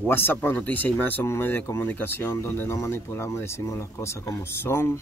WhatsApp Noticias y más somos un medio de comunicación donde no manipulamos, decimos las cosas como son,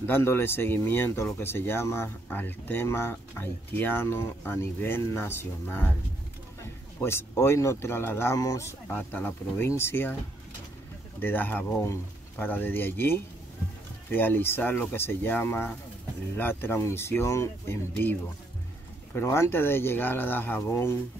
dándole seguimiento a lo que se llama al tema haitiano a nivel nacional. Pues hoy nos trasladamos hasta la provincia de Dajabón para desde allí realizar lo que se llama la transmisión en vivo. Pero antes de llegar a Dajabón,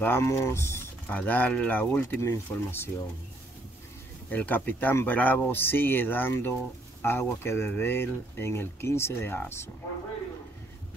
vamos a dar la última información. El capitán Bravo sigue dando agua que beber en el 15 de azo.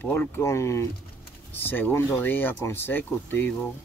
Porque un segundo día consecutivo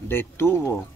detuvo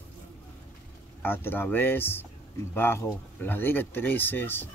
a través, bajo las directrices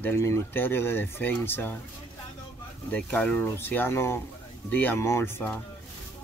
del Ministerio de Defensa de Carlos Luciano Díaz Morfa,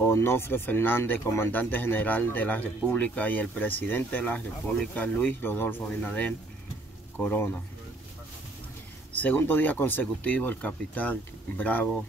Onofre Fernández, comandante general de la República, y el presidente de la República, Luis Rodolfo Abinader Corona. Segundo día consecutivo, el capitán Bravo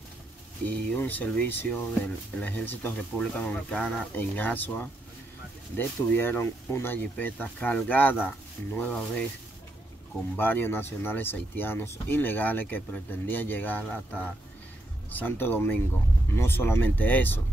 y un servicio del Ejército de República Dominicana en Asua detuvieron una jipeta cargada nueva vez con varios nacionales haitianos ilegales que pretendían llegar hasta Santo Domingo. No solamente eso,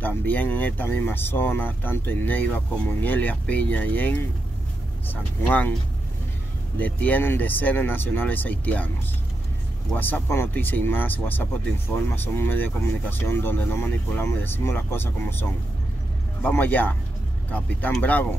también en esta misma zona, tanto en Neiva como en Elias Piña y en San Juan, detienen de seres nacionales haitianos. WhatsApp noticias y más, WhatsApp te informa, somos un medio de comunicación donde no manipulamos y decimos las cosas como son. Vamos allá, Capitán Bravo,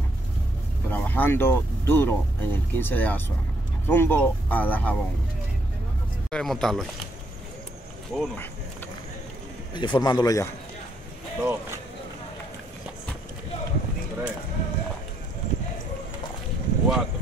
trabajando duro en el 15 de Asua, rumbo a Dajabón. montarlo. Uno. Estoy formándolo ya dos, tres, cuatro,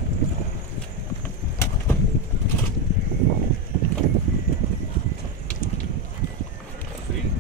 cinco,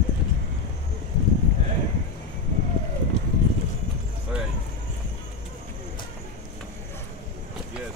seis, siete,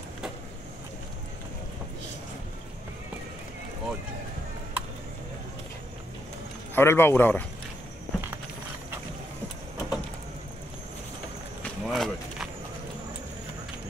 ocho. Abre el baúl ahora. 9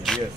y 10.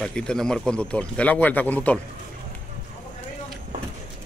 Aquí tenemos el conductor. De la vuelta, conductor.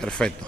Perfecto.